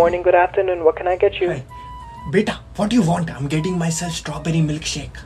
morning, good afternoon. What can I get you? Hi. Beta, what do you want? I'm getting myself strawberry milkshake.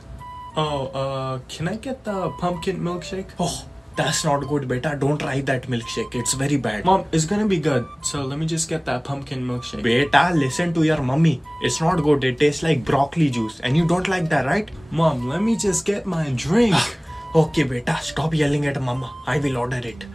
Oh, uh, can I get the pumpkin milkshake? Oh, that's not good, beta. Don't try that milkshake. It's very bad. Mom, it's gonna be good. So let me just get that pumpkin milkshake. Beta, listen to your mummy. It's not good. It tastes like broccoli juice. And you don't like that, right? Mom, let me just get my drink. Okay, beta. Stop yelling at mama. I will order it.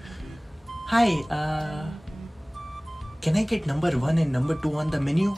Hi, uh. Can I get number one and number two on the menu?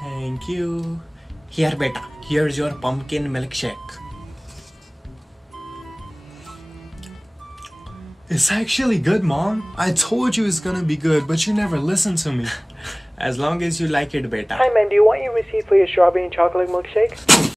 Thank you. Here, beta. Here's your pumpkin milkshake. It's actually good, Mom. I told you it's gonna be good, but you never listen to me. As long as you like it, beta. Hi, man. Do you want your receipt for your strawberry and chocolate milkshake?